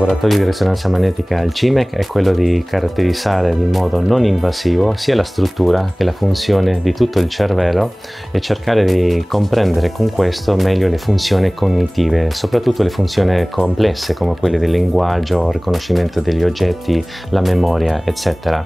laboratorio di risonanza magnetica al CIMEC è quello di caratterizzare in modo non invasivo sia la struttura che la funzione di tutto il cervello e cercare di comprendere con questo meglio le funzioni cognitive, soprattutto le funzioni complesse come quelle del linguaggio, il riconoscimento degli oggetti, la memoria, eccetera.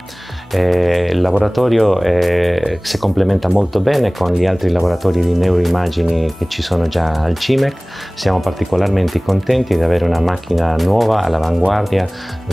E il laboratorio è, si complementa molto bene con gli altri laboratori di neuroimmagini che ci sono già al CIMEC. Siamo particolarmente contenti di avere una macchina nuova all'avanguardia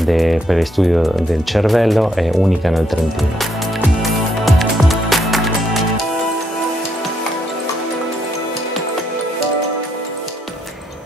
per il studio del cervello e unica nel Trentino.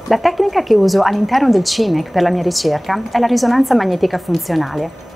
La tecnica che uso all'interno del CIMEC per la mia ricerca è la risonanza magnetica funzionale.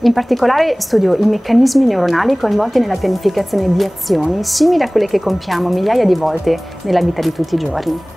In particolare studio i meccanismi neuronali coinvolti nella pianificazione di azioni simili a quelle che compiamo migliaia di volte nella vita di tutti i giorni.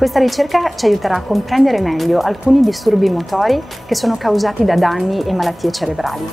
Questa ricerca ci aiuterà a comprendere meglio alcuni disturbi motori che sono causati da danni e malattie cerebrali.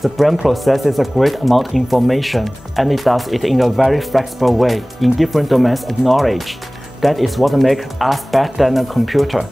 The brain processes a great amount of information and it does it in a very flexible way in different domains of knowledge. That is what makes us better than a computer.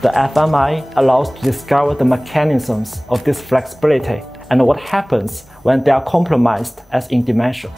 The fMRI allows to discover the mechanisms of this flexibility and what happens when they are compromised as in dementia.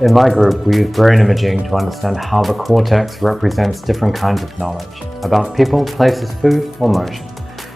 In my group, we use brain imaging to understand how the cortex represents different kinds of knowledge about people, places, food, or motion.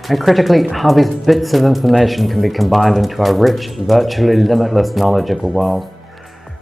And critically, how these bits of information can be combined into our rich, virtually limitless knowledge of the world.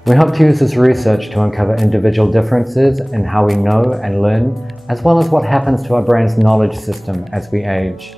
We hope to use this research to uncover individual differences in how we know and learn, as well as what happens to our brain's knowledge system as we age.